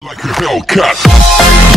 Like a Hellcat.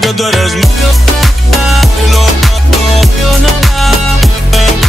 que tú eres mío. Y lo mato. Yo no la.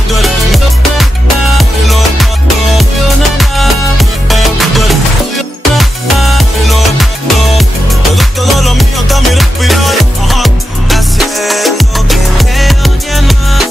Tú eres mío. Y lo mato. Yo no la. Tú eres mío. Y lo mato. Todo, todo lo mío está mi respirar. Ajá. Haciendo que me oye más.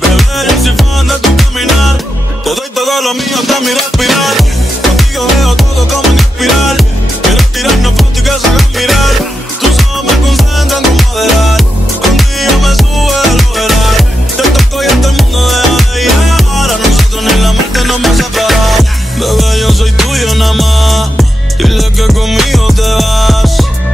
Bebé, yo soy fan de tu caminar. Todo y todo lo mío está mi respirar.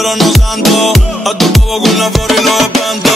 pero no santo. A tu pavo con la flor y los espanto.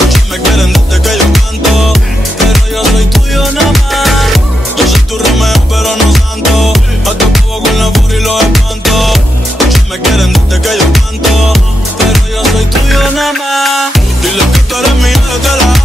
Muchos me quieren desde que yo canto. Pero yo soy tuyo nada más. Yo soy tu Romeo, pero no santo. A tu pavo con la flor y los espanto. Muchos me quieren desde que yo canto. Pero yo soy tuyo nada más. Dile que tú eres mía, yo te la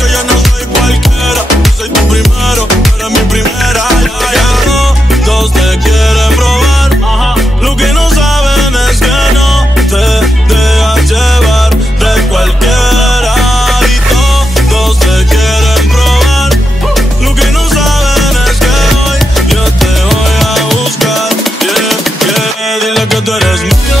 es mío,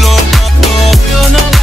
no, no, no, no.